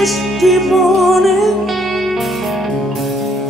Misty morning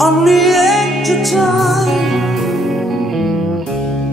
on the edge of time.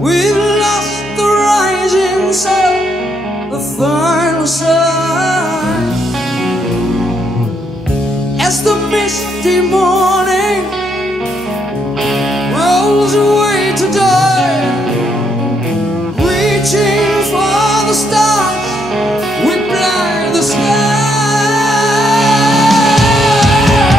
We've lost the rising sun, the final sign. As the misty morning.